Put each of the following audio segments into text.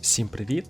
Всім привіт!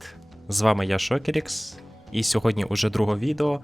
З вами я Шокерікс, і сьогодні уже друге відео,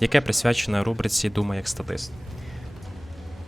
яке присвячене рубриці Думай як статист.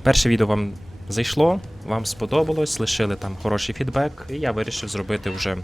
Перше відео вам зайшло, вам сподобалось, лишили там хороший фідбек, і я вирішив зробити вже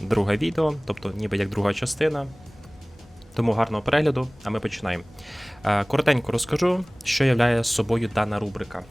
друге відео, тобто ніби як друга частина. Тому гарного перегляду, а ми починаємо. Е, Коротенько розкажу, що являє собою дана рубрика.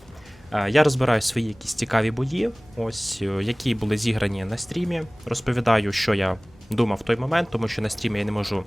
Е, Я розбираю свої якісь цікаві бої, ось е, які були зіграні на стрімі. Розповідаю, що я думав в той момент, тому що на стрімі я не можу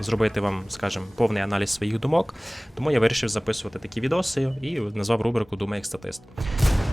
зробити вам, скажімо, повний аналіз своїх думок. Тому я вирішив записувати такі відоси і назвав рубрику Думай як статист.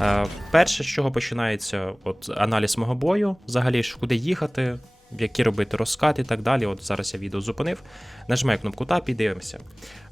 Е, Перше, з чого починається от аналіз мого бою, взагалі ж куди їхати, які робити розкат і так далі. От зараз я відео зупинив. Нажимаю кнопку Tab і дивимося.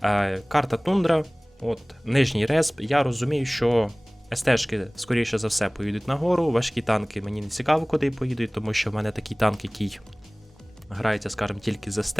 Е, Карта Тундра, от нижній респ. Я розумію, що СТшки, скоріше за все, поїдуть нагору. Важкі танки мені не цікаво, куди поїдуть, тому що в мене такий танк, який грається, скажімо, тільки з СТ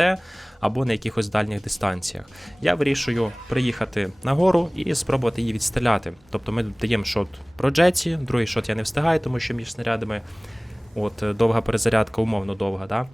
або на якихось дальніх дистанціях. Я вирішую приїхати нагору і спробувати її відстріляти. Тобто ми даємо шот про джеті, другий шот я не встигаю, тому що між снарядами от, довга перезарядка, умовно довга, да?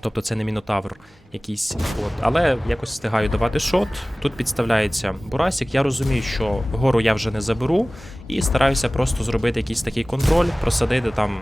Тобто це не мінотавр якийсь. От. Але якось встигаю давати шот. Тут підставляється бурасик. Я розумію, що гору я вже не заберу, і стараюся просто зробити якийсь такий контроль, просадити там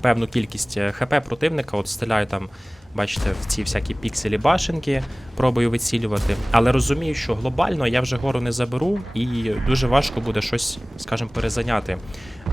певну кількість е, ХП противника. От стріляю там, бачите, в ці всякі пікселі башенки, пробую вицілювати. Але розумію, що глобально я вже гору не заберу, і дуже важко буде щось, скажімо, перезайняти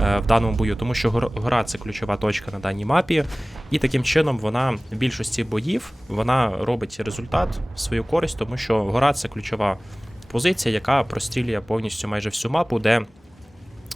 е, в даному бою, тому що гора це ключова точка на даній мапі, і таким чином вона в більшості боїв вона робить результат в свою користь, тому що гора це ключова позиція, яка прострілює повністю майже всю мапу, де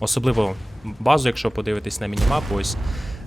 особливо базу, якщо подивитись на мінімапу, ось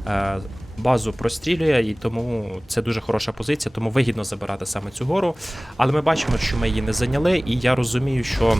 е, базу прострілює, і тому це дуже хороша позиція, тому вигідно забирати саме цю гору. Але ми бачимо, що ми її не зайняли, і я розумію, що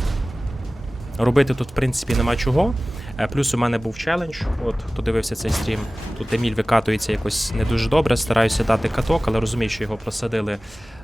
робити тут, в принципі, нема чого. Е, Плюс у мене був челендж. От хто дивився цей стрім, тут Еміль викатується якось не дуже добре. Стараюся дати каток, але розумію, що його просадили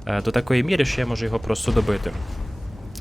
е, до такої міри, що я можу його просто добити.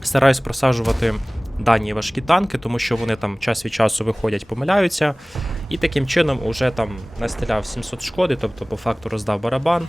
Стараюсь просаджувати дані важкі танки, тому що вони там час від часу виходять, помиляються. І таким чином уже там настріляв 700 шкоди, тобто по факту роздав барабан.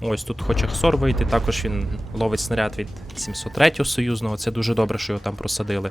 Ось тут хоче Хсор вийти, також він ловить снаряд від 703 союзного. Це дуже добре, що його там просадили.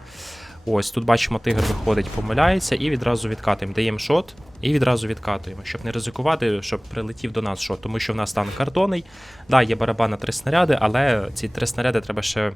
Ось тут бачимо, тигр виходить, помиляється, і відразу відкатуємо. Даємо шот і відразу відкатуємо, щоб не ризикувати, щоб прилетів до нас шот, тому що в нас танк картонний. Да, є барабан на три снаряди, але ці три снаряди треба ще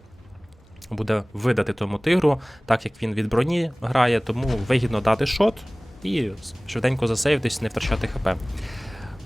буде видати тому тигру, так як він від броні грає, тому вигідно дати шот і швиденько засейвитись, не втрачати ХП.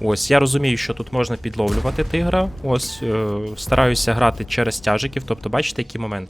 Ось, я розумію, що тут можна підловлювати тигра. Ось, е, стараюся грати через тяжиків. Тобто, бачите, який момент.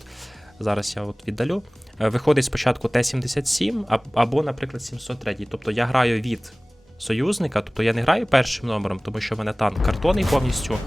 Зараз я от віддалю. Е, Виходить спочатку Т-77 або, наприклад, 703. Тобто я граю від союзника, тобто я не граю першим номером, тому що в мене танк картонний повністю.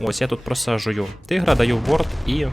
Ось я тут просаджую тигра, даю борт і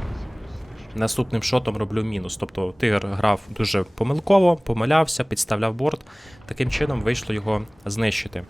наступним шотом роблю мінус. Тобто тигр грав дуже помилково, помилявся, підставляв борт. Таким чином вийшло його знищити.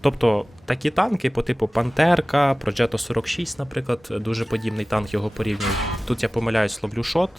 Тобто такі танки по типу Пантерка, Progetto 46, наприклад, дуже подібний танк його порівнюють. Тут я помиляюсь, ловлю шот,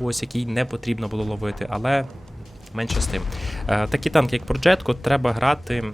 ось який не потрібно було ловити, але менше з тим. Е, такі танки, як Progetto, треба грати,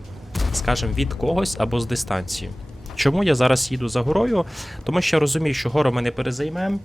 скажімо, від когось або з дистанції. Чому я зараз їду за горою? Тому що я розумію, що гору ми не перезаймемо.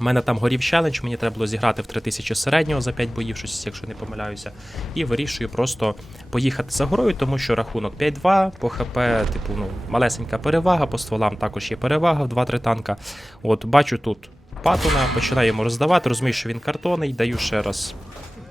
У мене там горів челендж, мені треба було зіграти в 3000 середнього за 5 боїв, щось, якщо не помиляюся. І вирішую просто поїхати за горою, тому що рахунок 5-2, по ХП, типу, ну, малесенька перевага, по стволам також є перевага в 2-3 танка. От, бачу тут патона, починаю йому роздавати, розумію, що він картонний, даю ще раз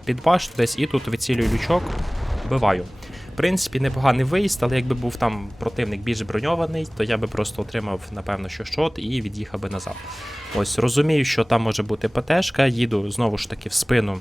під башту десь і тут вицілюю лючок, вбиваю. В принципі, непоганий виїзд, але якби був там противник більш броньований, то я би просто отримав, напевно, що шот і від'їхав би назад. Ось розумію, що там може бути ПТшка, їду знову ж таки в спину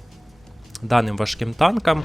даним важким танкам.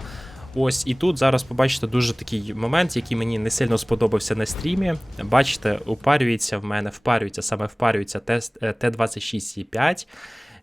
Ось і тут зараз побачите дуже такий момент, який мені не сильно сподобався на стрімі. Бачите, упарюється в мене, впарюється, саме впарюється тест- е, Т-26Е5.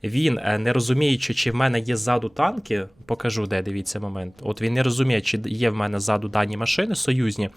Він, е, не розуміючи, чи в мене є ззаду танки, покажу, де дивіться момент. От він не розуміє, чи є в мене ззаду дані машини союзні,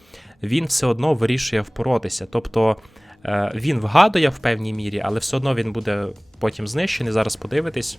він все одно вирішує впоротися. Тобто е, він вгадує в певній мірі, але все одно він буде потім знищений. Зараз подивитись.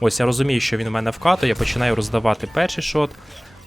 Ось я розумію, що він у мене вкатує, я починаю роздавати перший шот.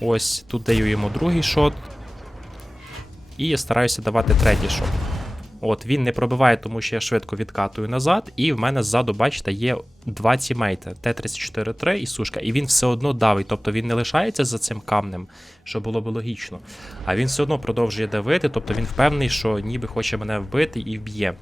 Ось тут даю йому другий шот. і я стараюся давати третій шот. От він не пробиває, тому що я швидко відкатую назад, і в мене ззаду, бачите, є два тімейти Т-34-3 і сушка, і він все одно давить, тобто він не лишається за цим камнем, що було б логічно. А він все одно продовжує давити, тобто він впевнений, що ніби хоче мене вбити і вб'є.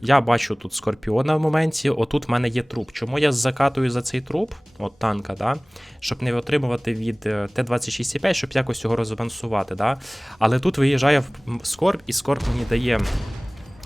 Я бачу тут скорпіона в моменті. Отут в мене є труп. Чому я закатую за цей труп, от танка, да? щоб не отримувати від е, Т-26,5, щоб якось його розбалансувати. Да? Але тут виїжджає м, і скорп мені дає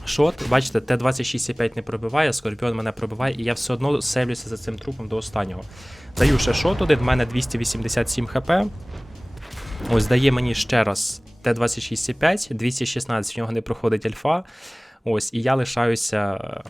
шот. Бачите, Т-26,5 не пробиває, скорпіон мене пробиває, і я все одно селюся за цим трупом до останнього. Даю ще шот один, в мене 287 хп. Ось дає мені ще раз Т-26,5, 216, в нього не проходить альфа. Ось, і я лишаюся е,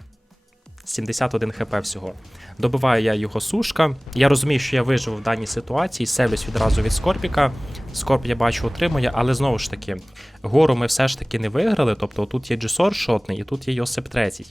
71 хп всього. Добиваю я його сушка. Я розумію, що я вижив в даній ситуації, селюсь відразу від Скорпіка. Скорп, я бачу, отримує, але знову ж таки, гору ми все ж таки не виграли. Тобто тут є Джусор шотний і тут є Йосип третій.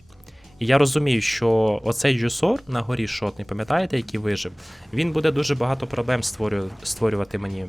І я розумію, що оцей Джусор на горі шотний, пам'ятаєте, який вижив, він буде дуже багато проблем створю- створювати мені.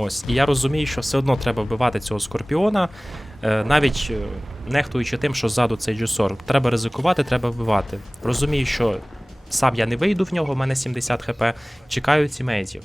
Ось, і я розумію, що все одно треба вбивати цього скорпіона, е, навіть е, нехтуючи тим, що ззаду цей джусор. Треба ризикувати, треба вбивати. Розумію, що сам я не вийду в нього, в мене 70 хп, чекаю тімейтів.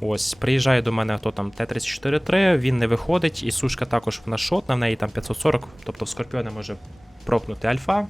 Ось, приїжджає до мене хто там Т-34-3, він не виходить, і сушка також вона шотна, в неї там 540, тобто в скорпіона може прокнути альфа.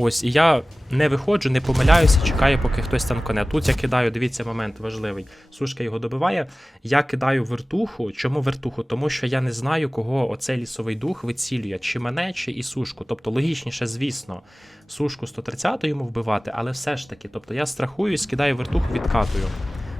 Ось, і я не виходжу, не помиляюся, чекаю, поки хтось танконе. Тут я кидаю, дивіться, момент важливий. Сушка його добиває. Я кидаю вертуху. Чому вертуху? Тому що я не знаю, кого оцей лісовий дух вицілює, чи мене, чи і сушку. Тобто, логічніше, звісно, сушку 130 йому вбивати, але все ж таки, тобто я страхуюсь, кидаю вертуху, відкатую.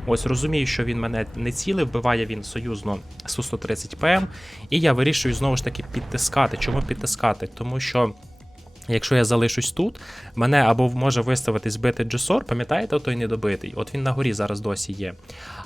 Ось розумію, що він мене не цілив, вбиває він союзно Су-130 ПМ, і я вирішую знову ж таки підтискати. Чому підтискати? Тому що. Якщо я залишусь тут, мене або може виставити збитий Джесор, пам'ятаєте, той недобитий? От він на горі зараз досі є.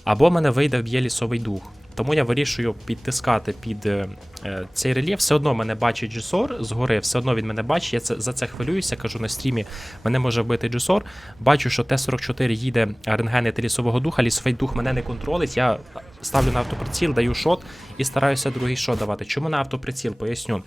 Або мене вийде вб'є лісовий дух. Тому я вирішую підтискати під е, е, цей рельєф. Все одно мене бачить Джесор згори, все одно він мене бачить. Я це, за це хвилююся, кажу на стрімі, мене може вбити Джесор. Бачу, що Т-44 їде рентгенити лісового духа, лісовий дух мене не контролить. Я ставлю на автоприціл, даю шот і стараюся другий шот давати. Чому на автоприціл? Поясню.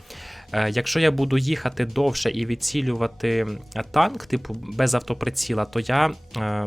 Е, Якщо я буду їхати довше і відцілювати е, танк, типу без автоприціла, то я е,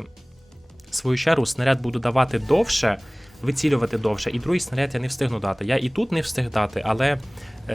свою чергу снаряд буду давати довше, вицілювати довше, і другий снаряд я не встигну дати. Я і тут не встиг дати, але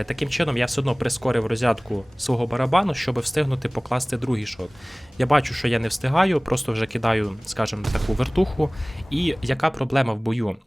таким чином я все одно прискорив розрядку свого барабану, щоб встигнути покласти другий шот. Я бачу, що я не встигаю, просто вже кидаю, скажімо, таку вертуху. І яка проблема в бою?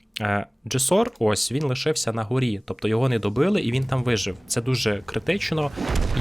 Джесор, ось він лишився на горі, тобто його не добили і він там вижив. Це дуже критично.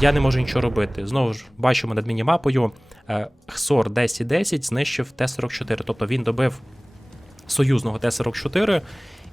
Я не можу нічого робити. Знову ж бачимо над мінімапою. Хсор 10-10 знищив Т-44, тобто він добив союзного Т-44.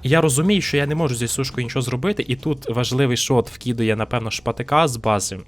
І я розумію, що я не можу зі сушкою нічого зробити, і тут важливий шот вкидує, напевно, шпатика з бази.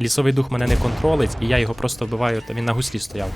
Лісовий дух мене не контролить, і я його просто вбиваю. Він на гуслі стояв.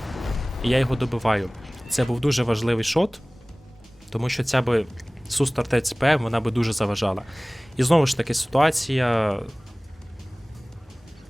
І я його добиваю. Це був дуже важливий шот, тому що ця би Су-130 ПМ, вона би дуже заважала. І знову ж таки, ситуація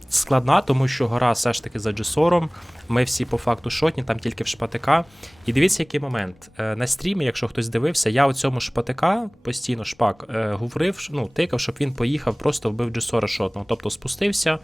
складна, тому що гора все ж таки за Джесором. Ми всі по факту шотні, там тільки в шпатика. І дивіться, який момент. Е, На стрімі, якщо хтось дивився, я у цьому шпатика постійно шпак е, говорив, ну, тикав, щоб він поїхав, просто вбив Джесора шотного. Тобто спустився,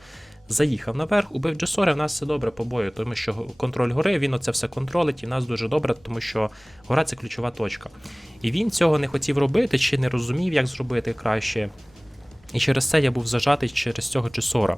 заїхав наверх, убив Джесора, в нас все добре по бою, тому що контроль гори, він оце все контролить, і нас дуже добре, тому що гора це ключова точка. І він цього не хотів робити, чи не розумів, як зробити краще. І через це я був зажатий через цього Джесора.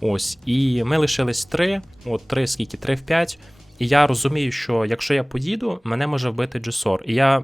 Ось, і ми лишились три, от три, скільки, три в п'ять. І я розумію, що якщо я поїду, мене може вбити Джесор. І я,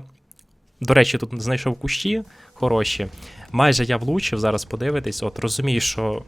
до речі, тут знайшов кущі хороші. Майже я влучив, зараз подивитись. От розумію, що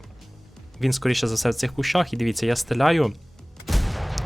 він, скоріше за все, в цих кущах. І дивіться, я стріляю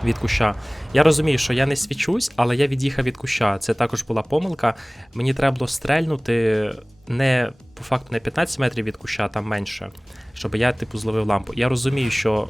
від куща. Я розумію, що я не свічусь, але я від'їхав від куща. Це також була помилка. Мені треба було стрельнути не по факту не 15 метрів від куща, там менше, щоб я, типу, зловив лампу. Я розумію, що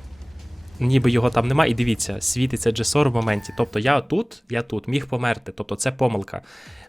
ніби його там немає, і дивіться, світиться Джесор в моменті. Тобто я тут, я тут міг померти. Тобто це помилка.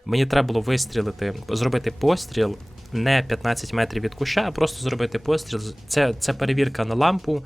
Мені треба було вистрілити, зробити постріл не 15 метрів від куща, а просто зробити постріл. Це, це перевірка на лампу,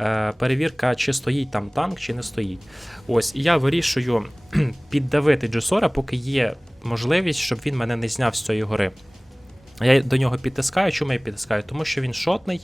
е, перевірка, чи стоїть там танк, чи не стоїть. Ось, і я вирішую піддавити Джесора, поки є можливість, щоб він мене не зняв з цієї гори. Я до нього підтискаю. Чому я підтискаю? Тому що він шотний.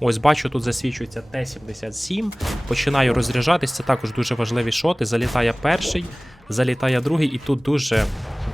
Ось бачу, тут засвічується Т-77. Починаю розряджатись. Це також дуже важливі шоти. Залітає перший, залітає другий, і тут дуже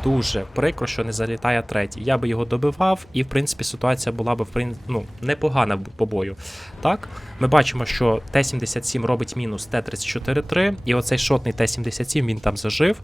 дуже прикро, що не залітає третій. Я би його добивав, і в принципі ситуація була б ну, непогана по бою. Так, ми бачимо, що Т-77 робить мінус Т-34-3, і оцей шотний Т-77 він там зажив.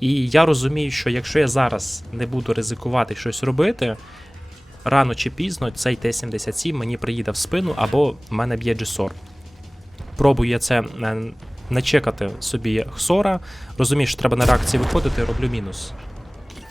І я розумію, що якщо я зараз не буду ризикувати щось робити, рано чи пізно цей Т-77 мені приїде в спину або в мене б'є Джесор. Пробую я це е, начекати собі Хсора. Розумію, що треба на реакції виходити, роблю мінус.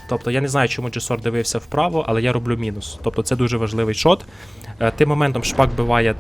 Тобто я не знаю, чому Джесор дивився вправо, але я роблю мінус. Тобто це дуже важливий шот. Е, Тим моментом шпак биває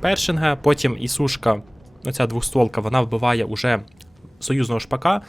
першинга, потім Ісушка, оця двохстволка, вона вбиває уже союзного шпака,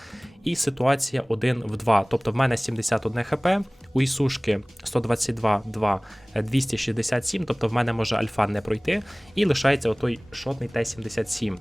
і ситуація 1 в 2. Тобто в мене 71 хп, у Ісушки 122, 2, е, 267, тобто в мене може альфа не пройти, і лишається отой шотний Т-77.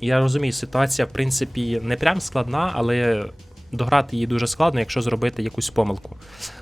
Я розумію, ситуація, в принципі, не прям складна, але дограти її дуже складно, якщо зробити якусь помилку.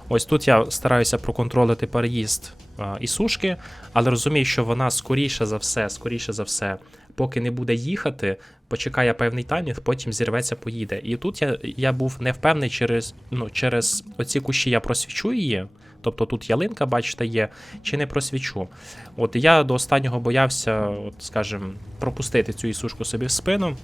Ось тут я стараюся проконтролити переїзд а, Ісушки, але розумію, що вона скоріше за все, скоріше за все, поки не буде їхати, почекає певний таймінг, потім зірветься, поїде. І тут я, я був не впевнений через, ну, через оці кущі я просвічу її. Тобто тут ялинка, бачите, є, чи не просвічу. От я до останнього боявся, от, скажімо, пропустити цю ісушку собі в спину.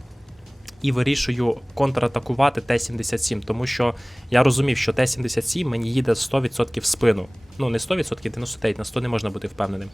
І вирішую контратакувати Т-77, тому що я розумів, що Т-77 мені їде 100% в спину. Ну, не 100%, 99, на 100 не можна бути впевненим.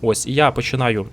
Ось, і я починаю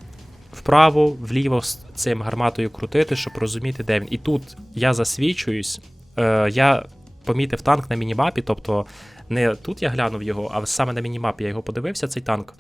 вправо, вліво з цим гарматою крутити, щоб розуміти, де він. І тут я засвічуюсь, е, я помітив танк на мінімапі, тобто не тут я глянув його, а саме на мінімапі я його подивився, цей танк.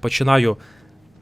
Починаю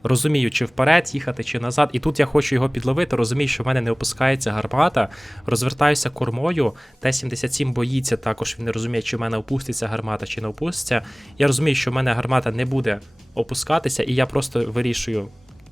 розумію, чи вперед їхати, чи назад. І тут я хочу його підловити, розумію, що в мене не опускається гармата, розвертаюся кормою. Т-77 боїться також, він не розуміє, чи в мене опуститься гармата, чи не опуститься. Я розумію, що в мене гармата не буде опускатися, і я просто вирішую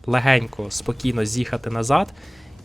легенько, спокійно з'їхати назад.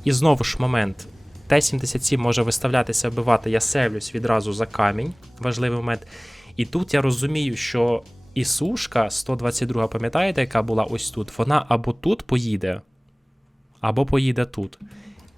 І знову ж момент. Т-77 може виставлятися вбивати, я севлюсь відразу за камінь, важливий момент. І тут я розумію, що Ісушка 122, пам'ятаєте, яка була ось тут? Вона або тут поїде, або поїде тут.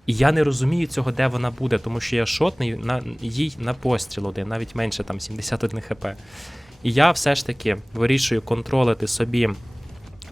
І я не розумію цього, де вона буде, тому що я шотний на їй на постріл один, навіть менше там 71 хп. І я все ж таки вирішую контролити собі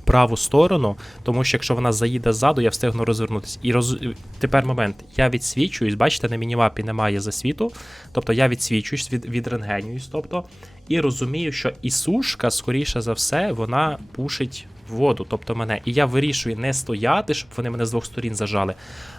праву сторону, тому що якщо вона заїде ззаду, я встигну розвернутися. І роз... тепер момент. Я відсвічуюсь, бачите, на мінімапі немає засвіту. Тобто я відсвічуюсь, від, відрентгенююсь, тобто, і розумію, що Ісушка, скоріше за все, вона пушить воду, тобто мене. І я вирішую не стояти, щоб вони мене з двох сторін зажали.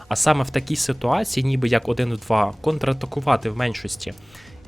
А саме в такій ситуації, ніби як один в два, контратакувати в меншості.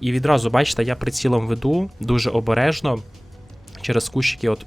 І відразу, бачите, я прицілом веду дуже обережно через кущики, от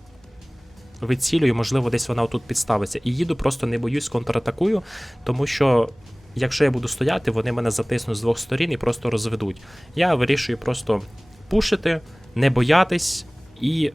вицілюю, можливо, десь вона отут підставиться. І їду, просто не боюсь, контратакую, тому що. Якщо я буду стояти, вони мене затиснуть з двох сторін і просто розведуть. Я вирішую просто пушити, не боятись, і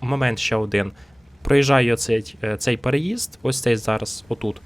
момент ще один. Проїжджаю цей, е, цей переїзд, ось цей зараз, отут.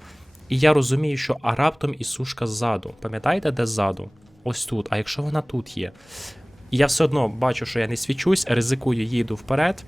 І я розумію, що а раптом і сушка ззаду. Пам'ятаєте, де ззаду? Ось тут. А якщо вона тут є? І я все одно бачу, що я не свічусь, ризикую, їду вперед.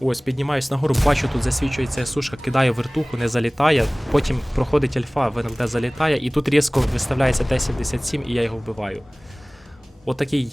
Ось, піднімаюсь нагору, бачу, тут засвічується сушка, кидаю вертуху, не залітає. Потім проходить альфа, ВНЛД залітає, і тут різко виставляється Т-77, і я його вбиваю. Отакий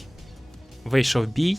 вийшов бій.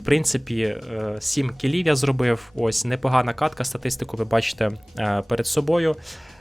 В принципі, 7 кілів я зробив. Ось непогана катка, статистику ви бачите е, перед собою.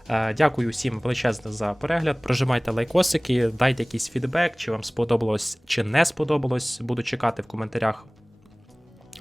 Е, Дякую всім величезно за перегляд. Прожимайте лайкосики, дайте якийсь фідбек, чи вам сподобалось, чи не сподобалось. Буду чекати в коментарях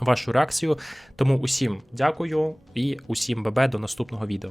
вашу реакцію. Тому усім дякую і усім ББ до наступного відео.